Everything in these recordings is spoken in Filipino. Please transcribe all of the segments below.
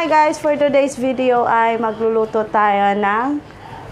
Hi guys, for today's video ay magluluto tayo ng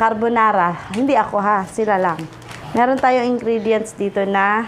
carbonara. Hindi ako ha, sila lang. Meron tayong ingredients dito na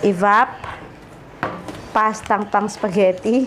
evap, pastang pang spaghetti,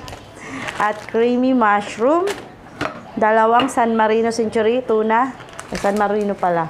at creamy mushroom, dalawang San Marino Century tuna, eh, San Marino pala.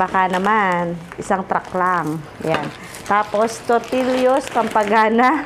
Baka naman, isang truck lang. Yan. Tapos, tortillos, pampagana,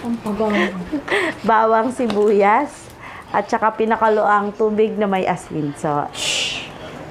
bawang sibuyas, at saka pinakaloang tubig na may asin. So,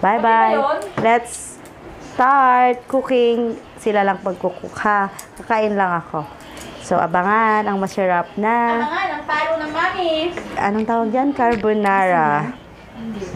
bye-bye. Let's start cooking. Sila lang pagkukuk ha. Kakain lang ako. So, abangan ang masarap na, Abangan ang paro ng mami. anong tawag dyan? Carbonara.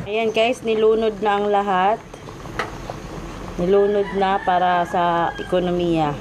Ayan guys, nilunod na ang lahat. Nilunod na para sa ekonomiya.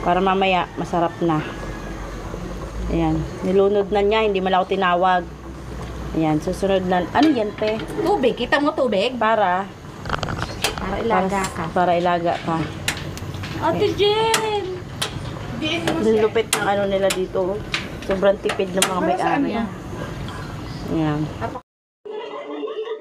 Para mamaya, masarap na. Ayan, nilunod na niya, hindi man ako tinawag. Ayan, susunod na. Ano yan, pe? Tubig. Kita mo tubig? Para, Para ilaga ka. para ilaga ka. Ate Jen! Ang lupit ng ano nila dito. Sobrang tipid ng mga may-ari. Ayan.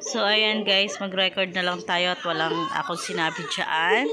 So, ayan guys, mag-record na lang tayo at walang akong sinabi dyan.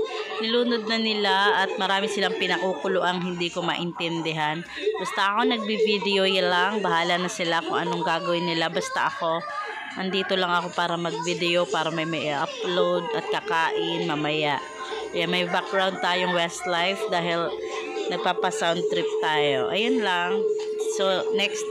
Nilunod na nila at marami silang pinakukulo ang hindi ko maintindihan. Basta ako nagbi-video lang, bahala na sila kung anong gagawin nila. Basta ako, andito lang ako para mag-video, para may may upload at kakain mamaya. Yeah, may background tayong Westlife dahil nagpapa-sound trip tayo. Ayun lang. So, next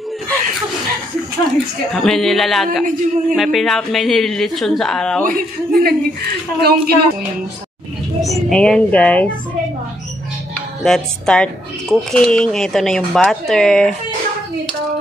may nilalaga. May, pina, may nililitsyon sa araw. Ayan guys. Let's start cooking. Ito na yung butter.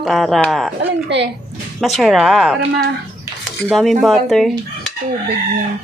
Para masarap. Para ma... Ang daming butter. Tubig niya.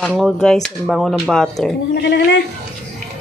Bango guys. Ang bango ng butter.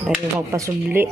Dahil magpasubli.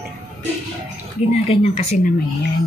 Ginaganyan kasi naman yan.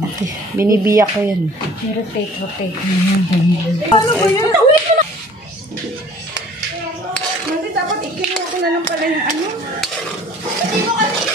Binibiyak ko yun. Rotate, rotate. Ano ba yun? Ko na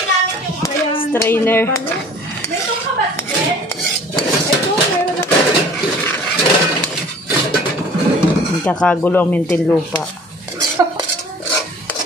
lang pala yung ano. Strainer. Ito, meron ako. Nagkakagulo ang mintin lupa.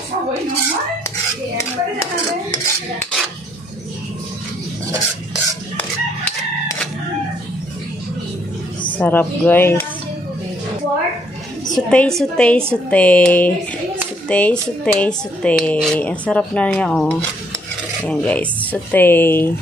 Sabay naman. Pwede na natin. Sarap guys. Sutay, sutay, sutay. Sutay, sutay, sutay. Ang sarap na niya oh. Ayan guys. Sutay.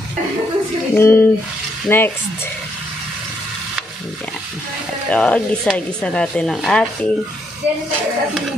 Mm, next. Ayan. Ito, gisa-gisa natin ang ating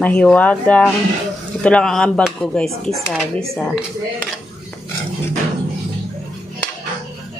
mahiwagang. Ito lang ang ambag ko guys. Gisa, gisa.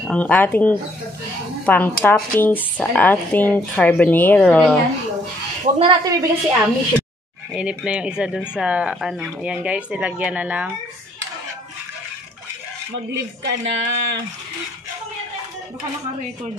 Ang ating pang toppings sa ating carbonero. Huwag na natin bibigyan si Ami. Inip na yung isa dun sa ano. Ayan guys, nilagyan na ng Mag-live ka na. Baka naka-record.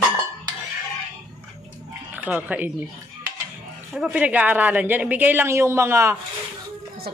kakainip. Ano ba pinag-aaralan dyan? Ibigay lang yung mga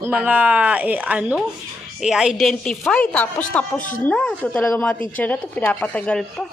mga eh, ano i-identify tapos tapos na. Ito talaga mga teacher na to pinapatagal pa.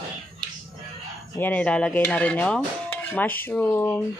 Ayan, ilalagay na rin yung mushroom.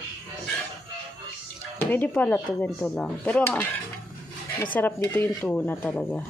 Pwede pala to ganito lang. Pero ang masarap dito yung tuna talaga.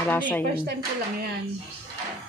Malasa First yun. time ko lang yan.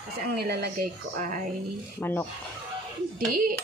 Kasi ang nilalagay ko ay... Manok. Hindi.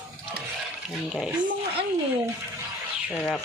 Yan guys. Yung mga ano. Sarap.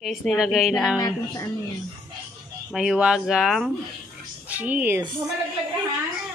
Guys, nilagay na ang ano mahiwagang cheese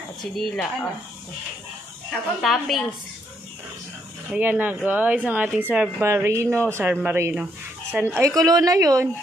at sidila. Ah. Ang toppings. Ayan na guys, ang ating San Marino. San Marino. San, ay, kulo na yun.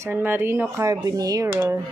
San Marino Carbonero.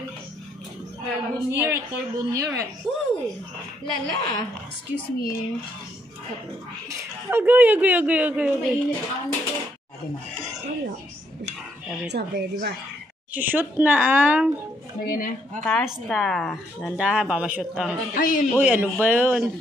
Carbonera, carbonera. Ooh! Lala! Excuse me. Agoy, agoy, agoy, agoy, agoy. Wala. Sabi, di ba? Shoot na ang pasta. Dandahan, baka ma-shoot ang... Uy, ano ba yun?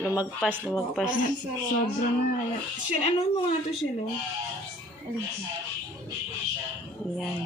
Lumagpas, lumagpas. Sobrang haya. Shin, ano mo nga ito, Shin? oh? Ayan.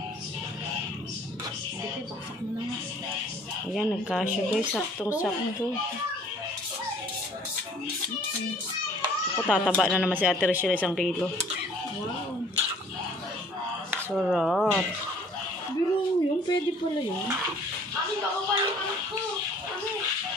Ayan, nagkasya guys. Saktong-sakto. Ako, tataba na naman si Ate Rachel isang kilo. Wow. Sarap. Biro mo yun, pwede pala yun.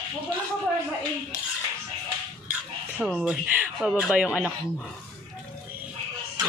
Bababa, bababa yung anak mo.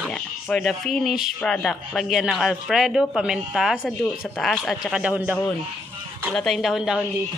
Yeah. For the finished product, lagyan ng Alfredo, paminta sa, du sa taas at saka dahon-dahon. Wala tayong dahon-dahon dito.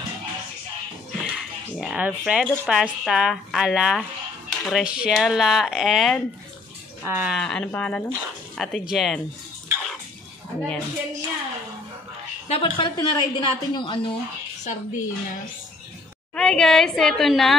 Yeah, Alfredo pasta ala Rachela and ah ano pangalan nun? Ate Jen. Ayan. Dapat pala tinaray din natin yung ano, sardinas. Hi guys, ito na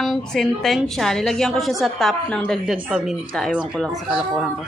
ang sentensya. Nilagyan ko siya sa top ng dagdag paminta. Ewan ko lang sa kalokohan ko.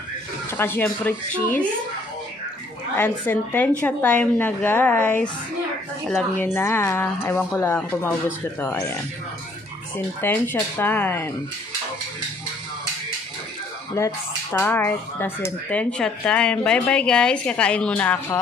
Tsaka syempre cheese. And sentensya time na guys. Alam nyo na. Ewan ko lang kung maubos ko to. Ayan. Sentensya time. Let's start the sentensya time. Bye-bye guys. Kakain muna ako.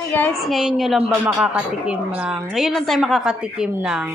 Hi guys, ngayon nyo lang ba makakatikim ng, ngayon lang tayo makakatikim ng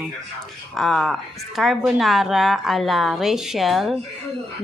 ah, carbonara ala Rachel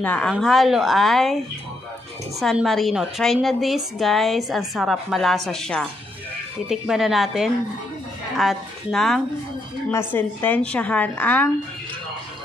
na ang halo ay San Marino. Try na this guys, ang sarap malasa siya. Titikman na natin at nang masentensyahan ang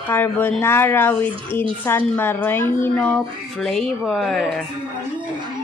carbonara within San Marino flavor.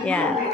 Yan.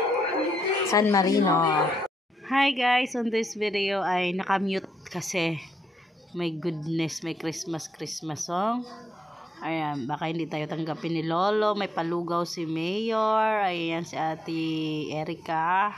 San Marino. Hi guys, on this video ay nakamute kasi my goodness, may Christmas Christmas song. Ayan, baka hindi tayo tanggapin ni Lolo. May palugaw si Mayor. Ayan si Ate Erika.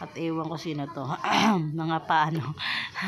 At ewan ko sino to. mga paano.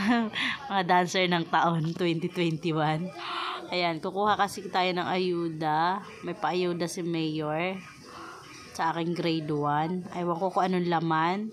mga dancer ng taon 2021. Ayan, kukuha kasi tayo ng ayuda. May paayuda si Mayor sa aking grade 1. Ewan ko kung anong laman.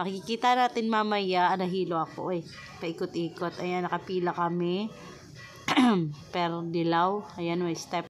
Makikita natin mamaya. Ah, nahilo ako eh. Paikot-ikot. Ayan, nakapila kami. Pero dilaw. Ayan, may step.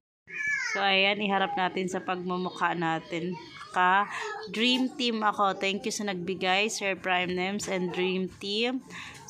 So, ayan, iharap natin sa pagmumukha natin. Ka, Dream Team ako. Thank you sa nagbigay, Sir Prime Names and Dream Team.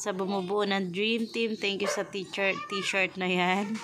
Sa bumubuo ng Dream Team, thank you sa t-shirt, t-shirt na yan.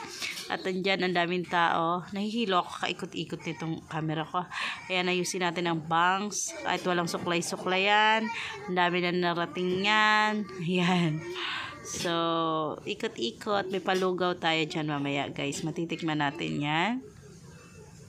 At andyan, ang daming tao. Nahihilo ako kaikot-ikot nitong camera ko. Ayan, ayusin natin ang banks. Kahit walang suklay-suklayan. Ang dami na narating yan. Ayan. So, ikot-ikot. May palugaw tayo dyan mamaya, guys. Matitikman natin yan.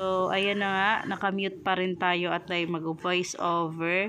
So, ayan na nga. Nakamute pa rin tayo at tayo mag-voice over.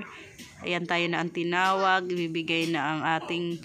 Ayan tayo na ang tinawag. Ibibigay na ang ating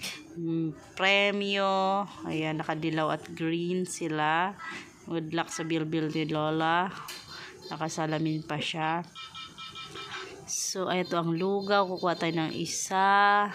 premyo. Ayan, nakadilaw at green sila. Good luck sa bilbil ni Lola. Nakasalamin pa siya. So, ito ang lugaw. Kukuha tayo ng isa.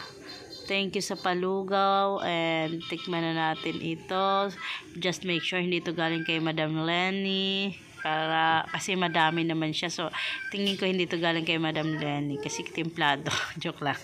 Thank you sa palugaw and tikman na natin ito. Just make sure hindi ito galing kay Madam Lenny para kasi madami naman siya. So, tingin ko hindi ito galing kay Madam Lenny kasi timplado. Joke lang.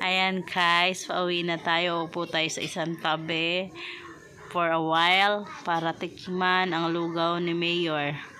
Ayan guys, pauwi na tayo. Upo tayo sa isang tabi for a while para tikman ang lugaw ni Mayor.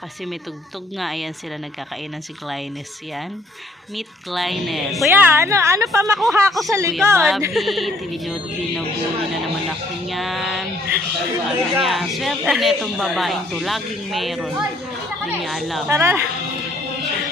Kasi may tugtog nga. Ayan sila nagkakainan si Clinus. Yan. Meet Clinus. Kuya, ano ano pa makuha ko sa Kuya Bobby, tinod, binabuli na naman ako niyan. Ano niya, swerte na itong babaeng to. Laging meron. Hindi niya alam. Tara.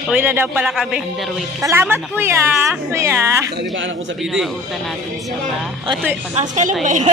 Uwi na daw pala kami. Underweight Salamat anak ko, kuya. Kuya. Ba anak ko sa bidding? Pinarautan natin siya ba? O, to, ah, kailan ba yun?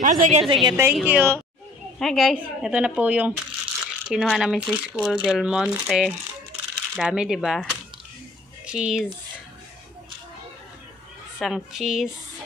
Ah, sige, sige. Thank you. Hi guys, ito na po yung kinuha namin sa school Del Monte. Dami, 'di ba? Cheese. Isang cheese.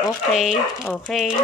Okay, okay.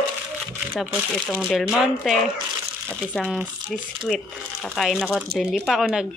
Tapos itong Del Monte at isang biscuit. Kakain ako at hindi pa ako nag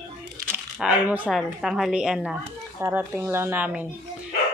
almusal, tanghalian na. Karating lang namin.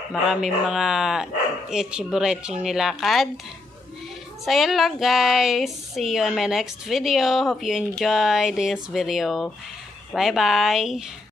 Maraming mga itchibureching nilakad. So, yan lang guys. See you on my next video. Hope you enjoy this video. Bye-bye.